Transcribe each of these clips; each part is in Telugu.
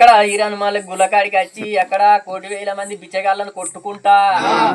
ఇక్కడ ఈరాన్ మళ్ళీ గులకాడికి వచ్చి అక్కడ కోటి వేల మంది బిచ్చగాళ్ళను కొట్టుకుంటా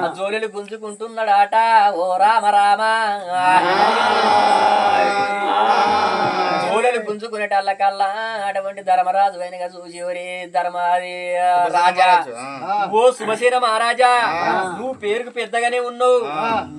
ఆ జోలులు గుంజుకుంటున్నాడాట. ఓ రామ రామ. జోలులు గుంజుకునేటల్లకల్లా అటువంటి ధర్మరాజు అయినగా చూసి ఒరే ధర్మాది రాజా. ఓ శుభసేన మహారాజా. నువ్వు పేరుకు పెద్దగానే ఉన్నావు.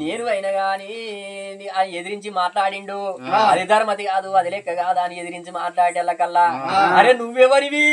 నేను అయినా గాని ఎదిరించి మాట్లాడిండు. అది ధర్మతి కాదు అది లెక్క కాదు అని ఎదిరించి మాట్లాడేళ్ళకల్లా అరే నువ్వెవరివి?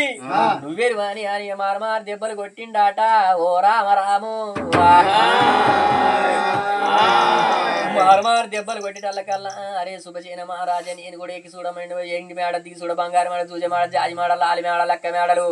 నువ్వేరు అని అని మారమార్ దెబ్బలు కొట్టిండాట. ఓ రామ రాము. మారమార్ దెబ్బలు కొట్టేటల్లకల్లా అరే శుభసేన మహారాజా నేను కూడా ఎక్కి చూడమండి. ఎండి మేడ దిగి చూడ బంగారు మేడ చూసే మేడ జాజి మేడ లాలి మేడ లక్క మేడలు.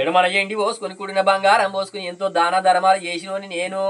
ఎడమల ఎండి పోసుకొని కూడిన బంగారం పోసుకుని ఎంతో దాన ధర్మాలు చేసినోని నేను.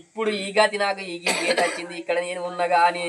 ఇప్పుడు ఈ గతి నాకు ఈ గీత వచ్చింది ఇక్కడ నేను ఉన్నగా అని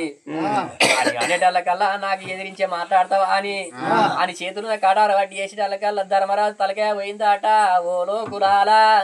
అని అనేటల్లకల్లా నాకు ఎదిరించే మాట్లాడతావా అని. అని చేతులు కడార పట్టి చేసేటల్లకల్లా ధర్మరాజు తలకాయ పోయిందాట. ఓలో కులాలా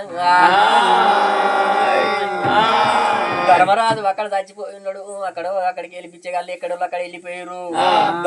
ధర్మరాజు అక్కడ చచ్చిపోయి ఉన్నాడు అక్కడ అక్కడికి వెళ్ళి బిచ్చగాళ్ళు ఎక్కడో అక్కడ వెళ్ళిపోయారు.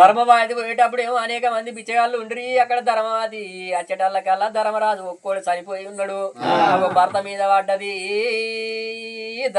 ధర్మవాది పోయేటప్పుడు ఏమో అనేక మంది బిచ్చగాళ్ళు ఉండ్రి అక్కడ ధర్మవాది. అచ్చటల్లకల్లా ధర్మరాజు ఒక్కోడు చనిపోయి ఉన్నాడు. ఒక భర్త మీద పడ్డది. ఒక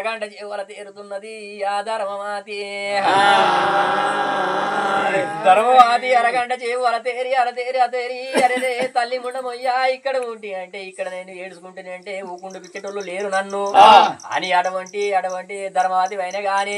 అరగంట జీవల తీరుతున్నది ఆ ధర్మమాతి ధర్మవాది అరగంట చేవు తేరి అరతేరి అతేరి అరే తల్లి ముండమయ్యా ఇక్కడ ఉంటి అంటే ఇక్కడ నేను ఏడుచుకుంటేనే అంటే ఊకుండు పిచ్చేటోళ్ళు లేరు నన్ను. అని అటువంటి అటువంటి ధర్మవాది అయిన గాని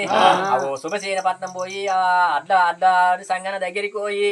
అవో శుభసేన పట్నం పోయి ఆ అడ్డ అడ్డ సంగన దగ్గరికి పోయి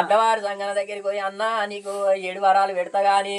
అడ్డవారి సంగన దగ్గరికి పోయి అన్న నీకు ఏడు వరాలు పెడతా గాని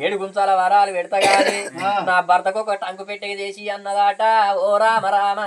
ఏడు గుంచాల వరాలు పెడతా గాని నా భర్తకు ఒక టంకు పెట్టె చేసి అన్నదాట ఓ రామ రామ.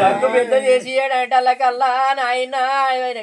టంకు పెద్ద చేసి ఏడంటల్లకల్లా నాయన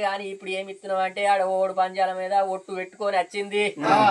గాని ఇప్పుడు ఏమి ఇస్తున్నావు అంటే ఆడ ఓడు పంజాల మీద ఒట్టు పెట్టుకొని వచ్చింది.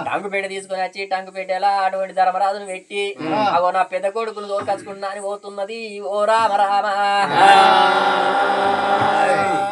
టంకు పెట్టె తీసుకొని వచ్చి టంకు పెట్టేలా అటువంటి ధర్మరాజును పెట్టి అగో నా పెద్ద కొడుకును తోలుకచ్చుకున్నా అని పోతున్నది ఓ రామ రామ.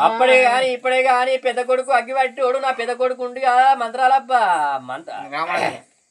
అప్పుడే గాని ఇప్పుడే గాని పెద్ద కొడుకు అగ్గి పట్టోడు నా పెద్ద కొడుకు ఉండి కదా మంత్రాలబ్బా మంత్ర.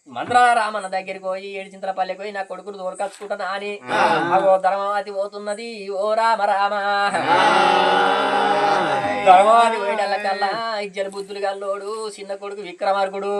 మంత్రాల రామన్న దగ్గరికి పోయి ఏడుచింతల పల్లెకి పోయి నా కొడుకును దొరకచ్చుకుంటానా అని అగో ధర్మవాది పోతున్నది. ఓ రామ రామ. ధర్మవాది పోయేటల్లకల్లా ఇజ్జల బుద్ధులు గల్లోడు చిన్న కొడుకు విక్రమార్కుడు.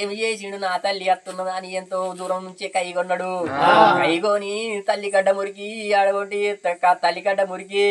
ఏమి చేసిండు నా తల్లి అత్తున్నదా అని ఎంతో దూరం నుంచి కైగొన్నాడు కైగొని తల్లి గడ్డ మురికి ఆడగొట్టి తల్లిగడ్డ మురికి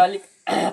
తల్లి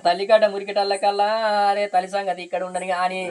తల్లిగడ్డ మురికిటల్లకల్లా అరే తల్లి సంగతి ఇక్కడ ఉండని గాని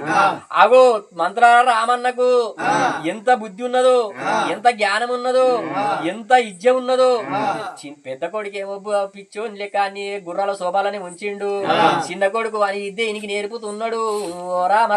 అగో మంత్రాల రామన్నకు ఎంత బుద్ధి ఉన్నదో ఎంత జ్ఞానం ఉన్నదో ఎంత ఇజ్జ ఉన్నదో. పెద్ద కొడుకు ఏమో పిచ్చోని లెక్క అన్ని గుర్రాల శోభాలని ఉంచిండు. చిన్న కొడుకు అని ఇద్దే ఇనికి నేర్పుతున్నాడు. ఓ రామ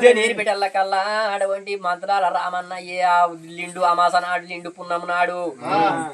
రామ విద్య నేర్పెటల్లకల్లా అటువంటి మంత్రాల రామన్న ఏ ఆ లిండు అమాస నాడు లిండు పున్నము నాడు.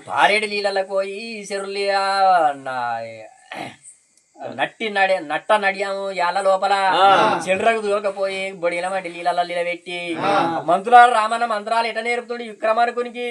పారేడు నీళ్ళకు పోయి నా- నట్టి నడి నట్ట నడియాము యాళ్ళ లోపల చెల్రకు దూరకపోయి బొడిల మండి నీళ్ళ పెట్టి మంత్రాలు రామన్న మంత్రాలు ఎట నేర్పుతుండే విక్రమార్కునికి?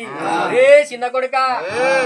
రే చిన్న కొడుక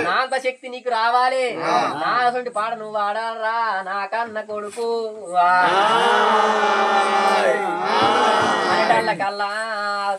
నా అంత శక్తి నీకు రావాలి. నా అసలు పాట నువ్వు వాడాలరా నా కన్న కొడుకు. కల్లా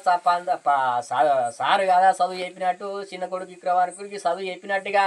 సారు కదా చదువు చెప్పినట్టు చిన్న కొడుకు విక్రమార్కుడికి చదువు చెప్పినట్టుగా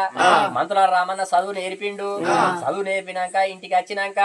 మంత్రాలు రామన్న చదువు నేర్పిండు. చదువు నేర్పినాక ఇంటికి వచ్చినాక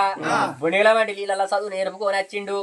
బుణిల వంటి నీళ్ళ చదువు నేర్పుకొని వచ్చిండు.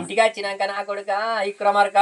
ఇంటికి వచ్చినాక నా కొడుక విక్రమార్క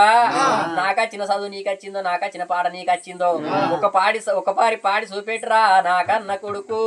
నాకు వచ్చిన చదువు నీకు వచ్చిందో నాకు వచ్చిన పాట నీకు వచ్చిందో ఒక పాడి ఒక పారి పాడి చూపెట్టురా నాకన్న కొడుకు.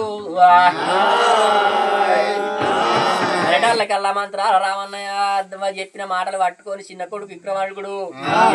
మంత్రాలు రామన్నయ్య చెప్పిన మాటలు పట్టుకొని చిన్న కొడుకు విక్రమార్కుడు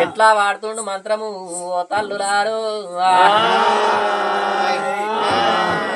ఎట్లా వాడుతుండు మంత్రము? తల్లులారు.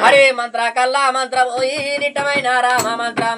అరే మంత్ర కల్లా మంత్రం ఓ నిట్టమైన రామ మంత్రం.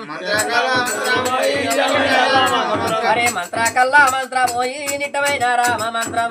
అరే మంత్ర కల్లా మంత్రం ఓ నిట్టమైన రామ మంత్రం.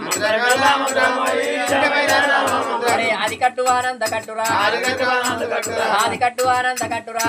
అరే అది కట్టు ఆనంద కట్టురా. అది కట్టు ఆనంద కట్టురా.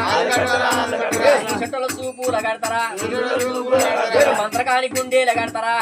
చెట్టుల చూపుల కడతారా. మంత్రకాని గుండేల కడతారా.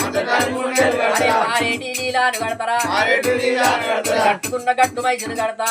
పారేటి లీలాను కడతారా? కట్టుకున్న గట్టు మైసును కడతా.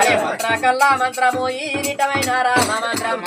అరే మంత్ర కల్లా మంత్రము ఈ నిటమైన రామ మంత్రం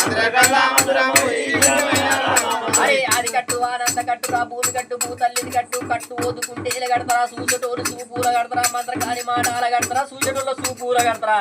అరే అది కట్టు ఆనంద కట్టు రా భూమి కట్టు భూతల్లిని కట్టు కట్టు ఓదుకుంటే ఇలా కడతారా సూచటోలు సూపూర కడతారా మంత్ర కాని మాటాల కడతారా సూచటోళ్ళ సూపూర కడతారా?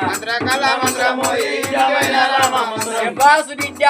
బిడ్డ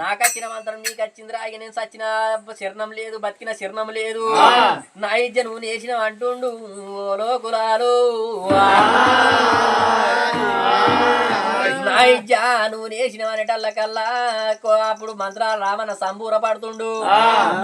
నాకు వచ్చిన మంత్రం నీకు వచ్చింది రాగి నేను సచ్చిన శరణం లేదు బతికిన శరణం లేదు. నా ఇజ్జ నువ్వు నేసిన అంటుండు లోకులాలు. నువ్వు నేసిన అనేటల్లకల్లా అప్పుడు మంత్రాల రామన్న సంబూర పడుతుండు.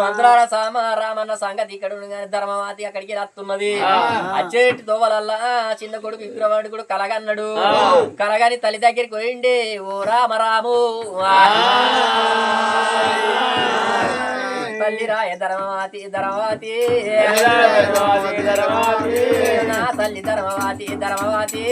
మంత్రాల సామ రామన్న సంగతి ఇక్కడ ధర్మవాతి అక్కడికి వస్తున్నది అచ్చేటి దోవలల్లా చిన్న కొడుకు విక్రమాడు కూడా కలగన్నాడు. కలగాని తల్లి దగ్గరికి పోయిండే ఓ రామ రాము తల్లిరాయ ధర్మవాతి ధర్మవాతి. నా తల్లి ధర్మవాతి ధర్మవాతి.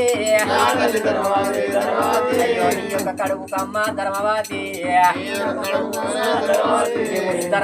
నీ యొక్క కడుపు కమ్మ ధర్మవాతి.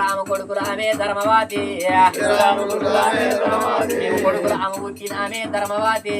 రామ కొడుకు రామే ధర్మవాతి. మేము కొడుకు రామ పుట్టినామే ధర్మవాతి.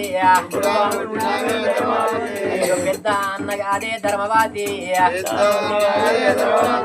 అన్నగాదే ధర్మవాతి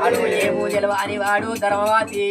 అడుగు ఏ పూజలు అని వాడు ధర్మవాతి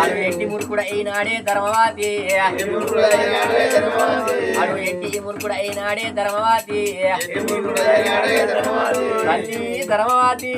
అడు ఎట్టి మురుకుడు అయినాడే ధర్మవాతి అడు ఎట్టి మురుకుడు అయినాడే ధర్మవాతి తల్లి ధర్మవాతి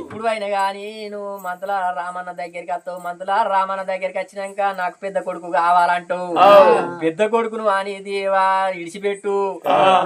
ఇప్పుడు అయినా గాని నువ్వు మంతల రామన్న దగ్గరికి వస్తావు. మంతల రామన్న దగ్గరికి వచ్చినాక నాకు పెద్ద కొడుకు కావాలంటావు. పెద్ద కొడుకును అని దేవా ఇడిచిపెట్టు.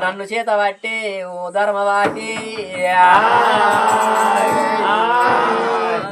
నన్ను చేత పట్టే ఓ ధర్మవాతి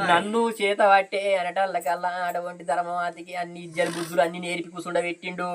నన్ను చేత పట్టే అనటల్లకల్లా అటువంటి ధర్మవాతికి అన్ని ఇజ్జలు బుద్ధులు అన్ని నేర్పి కూర్చుండబెట్టిండు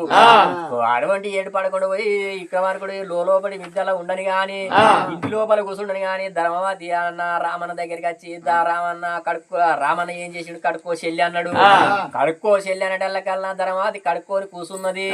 అటువంటి ఏడు పడకుండా పోయి విక్రమార్కుడు లోపడి విద్యలో ఉండని గాని ఇంటి లోపల కూర్చుండని గాని ధర్మవాతి అన్న రామన్న దగ్గరికి వచ్చి "దా రామన్న కడుక్కో రామన్న ఏం చేసిండు? కడుక్కో చెల్లి అన్నాడు. కడుక్కో చెల్లి అనేటల్లకల్లా ధర్మవాతి కడుక్కొని కూసున్నది.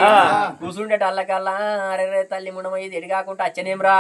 కూసుండేటల్లకల్లా అరే తల్లి మునమ ఇది ఎడిగాకుండా అచ్చనేమ్రా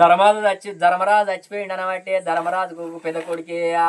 ధర్మరాజు చచ్చి ధర్మరాజు చచ్చిపోయిండు అనబట్టే ధర్మరాజు పెద్ద కొడుకే ఆ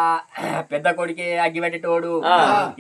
పెద్ద కొడుకే అగ్గి పెట్టేటోడు.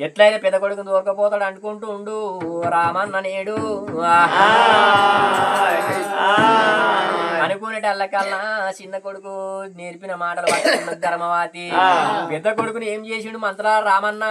ఎట్లయినా పెద్ద కొడుకు దొరకపోతాడు అనుకుంటూ ఉండు రామన్న నేడు. అనుకునేటల్లకల్లా చిన్న కొడుకు నేర్పిన మాటలు ధర్మవాతి పెద్ద కొడుకుని ఏం చేసిండు మంత్ర రామన్న?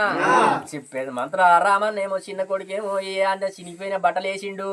చెప్పేది మంత్ర రామన్న ఏమో చిన్న కొడుకేమో ఏ అంటే చినిగిపోయిన బట్టలు వేసిండు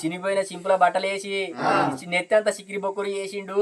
చినిగిపోయిన సింపుల బట్టలు వేసి నెత్తి అంతా సిక్కిరి బొక్కురు చేసిండు.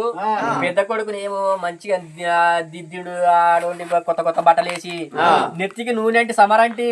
పెద్ద కొడుకుని ఏమో మంచిగా దిద్దిండు ఆడోండి కొత్త కొత్త బట్టలు వేసి నెత్తికి నూనె అంటే సమరంటి.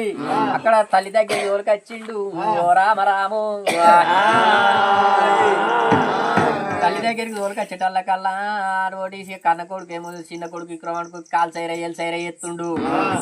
అక్కడ తల్లి దగ్గర ఎవరికి వచ్చిండు ఓ రామ రాము. తల్లి దగ్గరికి దూరకు వచ్చేటల్లకల్లా కన్న కొడుకు ఏమో చిన్న కొడుకు ఇక్కడ కాలు సైర ఎల్ సైర ఎత్తుండు.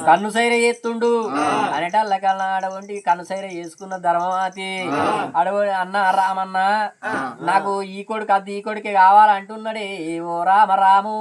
కన్ను సైర ఎత్తుండు అనేటల్లకల్లా అడవంటి కన్ను సైర వేసుకున్న ధర్మమాతి అడవ అన్న రామన్న నాకు ఈ కొడుకు అది ఈ కొడుకే కావాలంటున్నాడే. ఓ రామ రాము.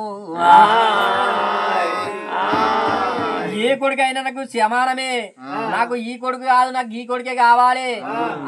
ఏ కొడుకు అయినా నాకు సమానమే నాకు ఈ కొడుకు కాదు నాకు ఈ కొడుకే కావాలి.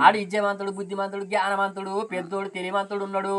ఆడు ఇజ్జమంతుడు బుద్ధిమంతుడు జ్ఞానవంతుడు పెద్దోడు తెలివంతుడు ఉన్నాడు.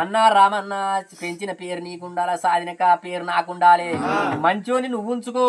అన్న రామన్న పెంచిన పేరు నీకుండాలా సాధినక పేరు నాకుండాలి. మంచోని నువ్వు ఉంచుకో.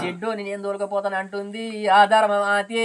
చెడ్డోని నేను దొరకపోతాను అంటుంది ఆ. ధర్మమాతి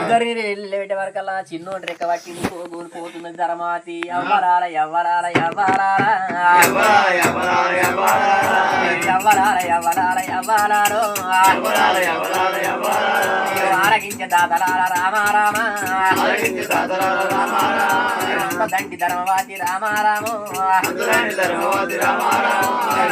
ఇద్దరిని వెళ్ళేట వరకల్లా చిన్నోటి రెక్క పట్టి పోగులు పోతున్నది ధర్మాతి. ఎవ్వరాల ఎవ్వరాల ఎవ్వరాల ఎవ్వరాల ఎవ్వరాల ఎవ్వరాలో ఆరగించే రామ రామ ఎంత దండి ధర్మవాతి రామ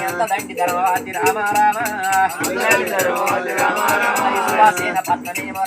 ఎంత దండి ధర్మవాతి రామ రామ పత్రమేమో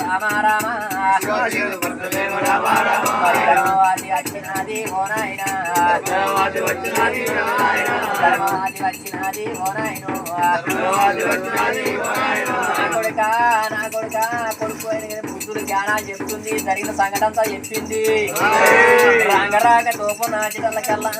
ధర్మవాది వచ్చినది ఓ నాయన ధర్మవాది వచ్చినది ఓ కొడుక నా కొడుక కొడుకు బుద్ధుడు జ్ఞానాలు చెప్తుంది జరిగిన సంఘటన చెప్పింది రంగరాగ తోపు నాచిటల్లకల్లా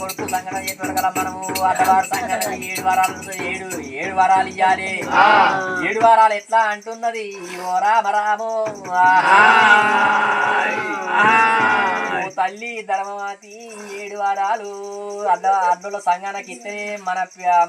కొడుకు సంఘటన చెప్పాడు కదా మనము అత్తవారు సంఘటన ఏడు వారాలు ఏడు ఏడు వారాలు ఇవ్వాలి ఏడు వారాలు ఎట్లా అంటున్నది ఓ రామ తల్లి ధర్మమాతి ఏడు వారాలు. అడ్డ అడ్డలో సంఘానికి ఇస్తే మన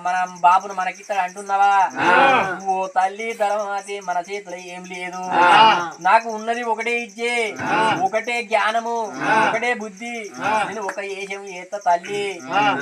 మన బాబును మనకిస్తాడు అంటున్నావా? ఓ తల్లి ధర్మమాతి మన చేతిలో ఏం లేదు. నాకు ఉన్నది ఒకటే ఇచ్చే ఒకటే జ్ఞానము ఒకటే బుద్ధి. నేను ఒక ఏషం ఏత తల్లి.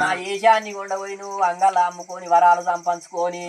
నా ఏషాన్ని కొండపోయి నువ్వు అంగలు అమ్ముకొని వరాలు సంపంచుకొని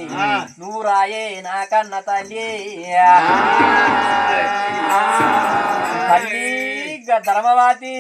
నువ్వు రాయే నాకన్న తల్లి. తల్లి. గ- ధర్మవాతి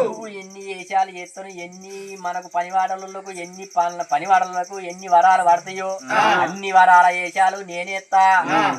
నువ్వు ఎన్ని ఏషాలు చేస్తాను ఎన్ని మనకు పనివాడలకు ఎన్ని పనుల పనివాడలకు ఎన్ని వరాలు పడతాయో అన్ని వరాల ఏషాలు నేనేస్తా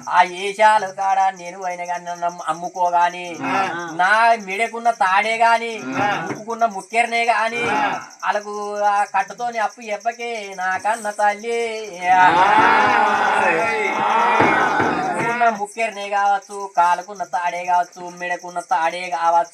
ఆ. ఏషాలు కాడ నేను అయిన కానీ అమ్ముకోగాని నా మిడకున్న తాడే గాని ముక్కుకున్న ముక్కెరనే గాని వాళ్ళకు ఆ కట్టుతోని అప్పు ఎప్పకే నాకన్న తల్లి. ఉన్న ముక్కెరనే కావచ్చు కాలుకున్న తాడే కావచ్చు మెడకున్న తాడే కావచ్చు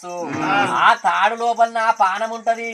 ఆ తాడు లోపల నా పానం ఉంటది.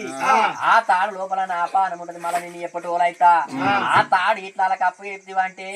ఆ తాడు లోపల నా పానం ఉంటది. మళ్ళీ నేను ఎప్పటి వాళ్ళైతా ఆ తాడు ఇట్లా అప్పు చెప్తివంటే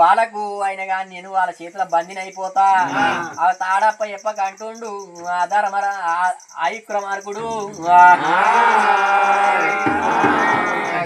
వాళ్ళకు అయిన కానీ నేను వాళ్ళ చేతిలో బందిని అయిపోతా. ఆ తాడప్ప ఎప్పక అంటుండు ఆధార మర ఆయుక్రమార్కుడు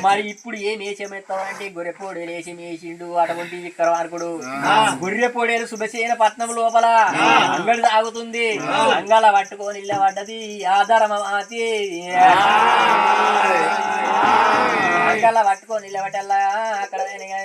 మరి ఇప్పుడు ఏం వేసేమెత్తావు అంటే గొర్రె పొడేలు వేసి వేసిండు అటువంటి విక్రమార్కుడు. గొర్రె పొడేలు శుభసేన పట్నం లోపల అంగడి తాగుతుంది. అంగాల పట్టుకొని ఇళ్ళ పడ్డది ఆధారమాతి అంగాల పట్టుకొని ఇళ్ళ పట్టల్లా అక్కడ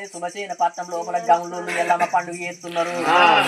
శుభసేన పట్నం లోపల గౌన్లోళ్ళు ఎల్లమ్మ పండుగ చేస్తున్నారు.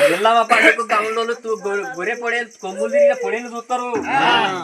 ఎల్లమ్మ పండుగ గౌన్లోళ్ళు తు- గొర్రె- పొడేలు కొమ్ములు తిరిగిన పొడేలు చూస్తారు.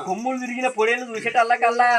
కొమ్ములు తిరిగిన పొడేలు చూసేటల్లకల్లా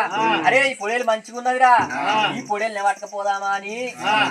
అరే ఈ పొడేలు మంచిగా ఉన్నదిరా. ఈ పొడేలు పట్టకపోదామా అని.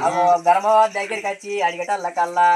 అగో ధర్మవాది దగ్గరికి వచ్చి అడిగేటల్లకల్లా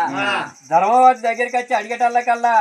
ధర్మవాది దగ్గరికి వచ్చి అడిగేటల్లకల్లా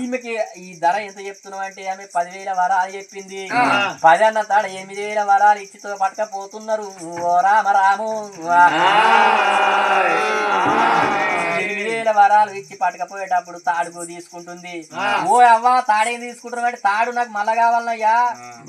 ఈమెకి ఈ ధర ఎంత చెప్తున్నావు అంటే ఆమె పదివేల వరాలు చెప్పింది. పది అన్న తాడ ఎనిమిది వేల వరాలు ఇచ్చితో పట్టకపోతున్నారు ఓ రామ రాము. వేల వరాలు ఇచ్చి పట్టకపోయేటప్పుడు తాడుకు తీసుకుంటుంది. ఓ అవ్వ తాడేం అంటే తాడు నాకు మళ్ళా కావాలన్నయ్యా.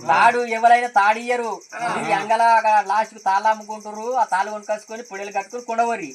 తాడు ఎవరైనా తాడు ఇయ్యరు ఇది అంగల లాస్ట్కు తాళ్ళు అమ్ముకుంటారు ఆ తాళ్ళు కొనుకొచ్చుకొని పొడిలు కట్టుకొని కొనవరి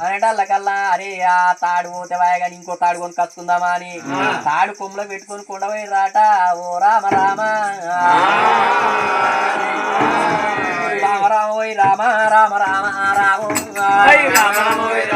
అనేట వాళ్ళకల్లా అరే ఆ తాడు పోతే వాయ కానీ ఇంకో తాడు కొనుకొచ్చుకుందామా అని. తాడు కొమ్మలో పెట్టుకొని కొండపోయి రాట ఓ రామ రామ రామ రామ ఓయ్ రామ రామ రామ రామ రామరావన్నే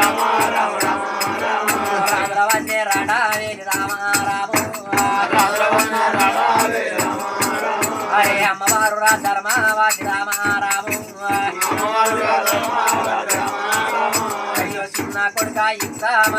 రామ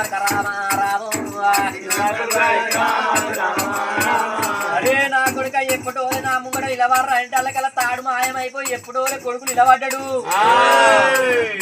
ఇంకా మరక రామ రామ నా కొడుక ఎప్పుడో నా ముంగడ ఇలవర్రా అంటే అల్లకల్లా తాడు మాయమైపోయి ఎప్పుడో కొడుకులు ఇలవడ్డాడు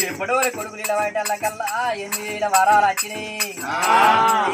ఎప్పుడో కొడుకులు ఇలవడ్డ అల్లకల్లా. ఎనిమిది వేల వరాలు వచ్చినాయి?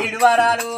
ఏడు వారాలు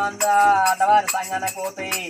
మంద అన్నవారు సంగన పోతాయి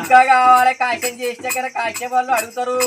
ఇంకా కావాలి కాశ్యం చేసి దగ్గర కాశ్యం వాళ్ళు అడుగుతారు.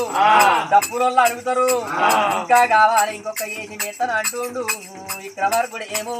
డప్పుల వాళ్ళు అడుగుతారు. ఇంకా కావాలి ఇంకొక ఏసి మెత్తను అంటుండు. ఇక్కడ వరకు ఏమో.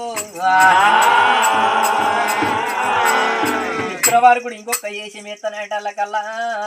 విక్రమార్కుడు ఇంకొక ఏసి మెత్తనంటల్లకల్లా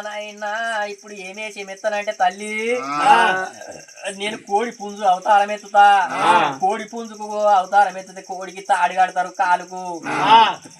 నాయన ఇప్పుడు ఏమేసి మెత్తనంటే తల్లి నేను కోడి పుంజు అవతారం ఎత్తుతా. కోడి పుంజుకు అవతారం ఎత్తుతే కోడికి తాడు కడతారు కాలుకు.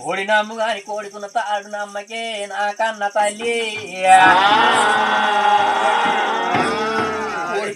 కోడి నమ్ము గాని కోడికున్న తాడు నమ్మకే నాకన్న తల్లి.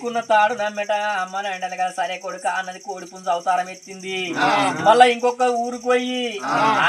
కోడుకున్న తాడు నమ్మెట అమ్మని అంటాను కదా. సరే కొడుక అన్నది కోడి పుంజు అవతారం ఎత్తింది. మళ్ళా ఇంకొక ఊరికి పోయి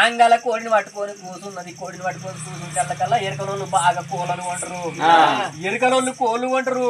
ఆంగాల కోడిని పట్టుకొని కూసున్నది. కోడిని పట్టుకొని కూసుంటే కల్లా ఎరకలోళ్ళు బాగా కోళ్ళను కొంటరు. ఎరకలోళ్ళు కోళ్ళు కొంటరు.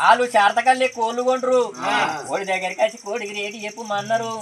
వాళ్ళు చేరతకల్లే కోళ్ళు కొంటరు. కోడి దగ్గరికి వచ్చి కోడికి రేటు చెప్పు మన్నరు.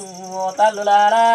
తల్లులారా.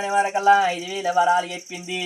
మన వరకల్లా ఐదు వేల వరాలు చెప్పింది.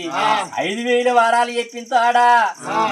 ఐదు వేల వరాలు చెప్పిన తాడా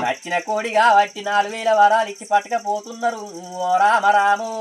నచ్చిన కోడి కాబట్టి నాలుగు వేల వరాలు ఇచ్చి పట్టకపోతున్నారు. రామ రాము.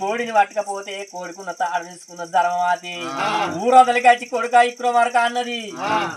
కోడిని పట్టకపోతే కోడికున్న తాడు తీసుకున్న ధర్మమాతి ఊరొదలికి వచ్చి కొడుక ఇక్కడ వరకు అన్నది.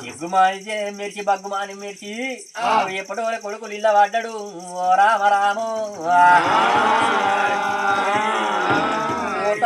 ఎగ్గుమాని మెరిచి బగ్గుమాని మెరిచి ఎప్పటి వరకు కొడుకులు ఇళ్ళ పడ్డాడు? ఓ రామ రాము.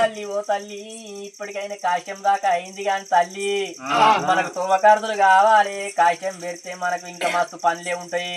తల్లి ఓ తల్లి ఇప్పటికైనా కాశ్యం దాకా అయింది కాని తల్లి. మనకు తువ్వకార్దులు కావాలి కాశ్యం పెడితే మనకు ఇంకా మస్తు పనులే ఉంటాయి.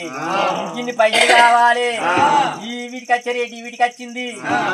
ఇన్ని పైసలు కావాలి. ఈ వీటికి వచ్చేరేటి వీటికి వచ్చింది.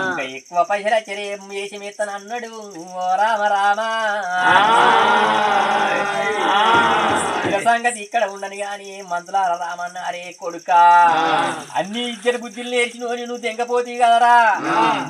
ఇంకా ఎక్కువ పైసలు వచ్చేరే వేసి మెత్తను అన్నాడు ఓ రామ రామ. సంగతి ఇక్కడ ఉండను గాని మంత్రాల రామన్న అరే కొడుక. అన్ని ఇద్దరు బుద్ధులు నేర్చినోని నువ్వు తెంకపోతే కదరా.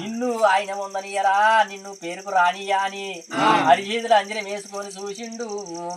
నిన్ను ఆయన ఉందనియరా నిన్ను పేరుకు రానియా అని. అరిచేతులు అంజనం వేసుకొని చూసిండు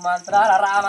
మంత్రాల రామ